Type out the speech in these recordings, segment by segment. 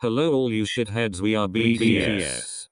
Hello all you shitheads we are BTS.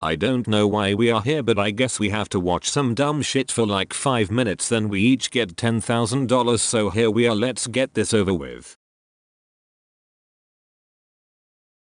I don't know why we are here but I guess we have to watch some dumb shit for like 5 minutes then we each get $10,000 so here we are let's get this over with.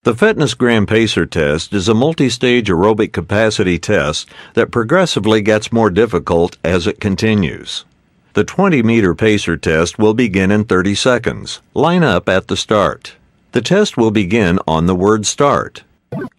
The FitnessGram Pacer test is a multi-stage aerobic capacity test that progressively gets more difficult as it continues. The 20-meter pacer test will begin in 30 seconds. Line up at the start. The test will begin on the word start.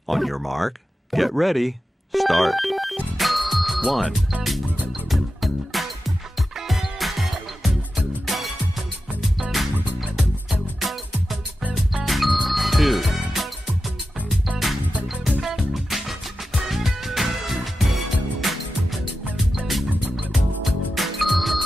On your mark, get ready, start. 1. Two.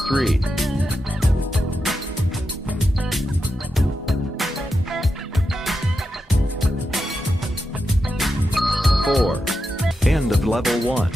Three. Four. End of level one.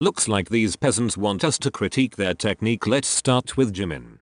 Looks like these peasants want us to critique their technique let's start with Jimin.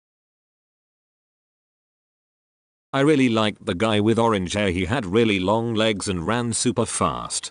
I really liked the guy with orange hair he had really long legs and ran super fast.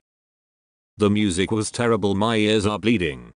The music was terrible my ears are bleeding.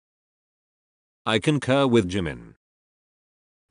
I concur with Jimin.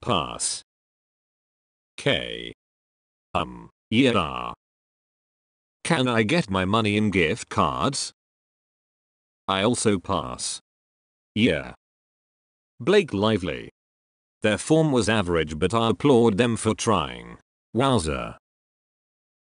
Pass. K. Um, yeah. Can I get my money in gift cards? I also pass. Yeah. Blake Lively. Their form was average but I applaud them for trying. Wowza.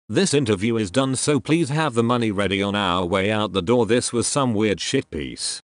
This interview is done so please have the money ready on our way out the door this was some weird shit piece.